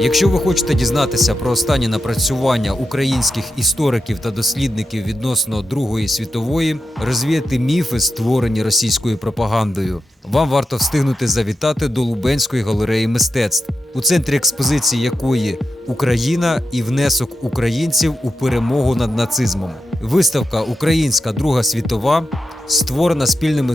Якщо ви хочете дізнатися про останні напрацювання українських істориків та дослідників відносно Другої світової, розвіяти міфи, створені російською пропагандою, вам варто встигнути завітати до Лубенської галереї мистецтв, у центрі експозиції якої Україна і внесок українців у перемогу над нацизмом. Виставка Українська Друга світова створена спільними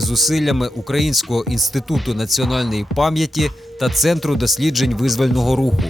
зусиллями Українського інституту національної пам'яті та Центру досліджень визвольного руху.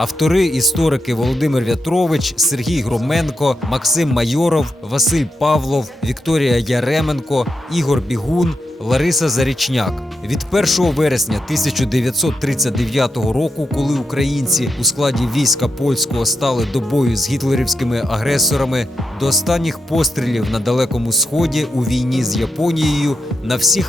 Автори історики Володимир В'ятрович, Сергій Громенко, Максим Майоров, Василь Павлов, Вікторія Яременко, Ігор Бігун, Лариса Зарічняк. Від 1 вересня 1939 року, коли українці у складі війська польського стали до бою з гітлерівськими агресорами, до останніх пострілів на далекому сході у війні з Японією на всіх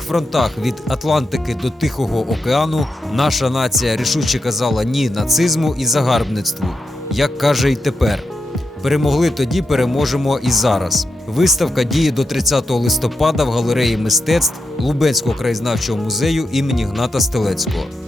фронтах від Атлантики до Тихого океану наша нація рішуче казала ні нацизму і загарбництву, як каже й тепер. Перемогли тоді, переможемо і зараз. Виставка діє до 30 листопада в галереї мистецтв Лубенського краєзнавчого музею імені Гната Стелецького.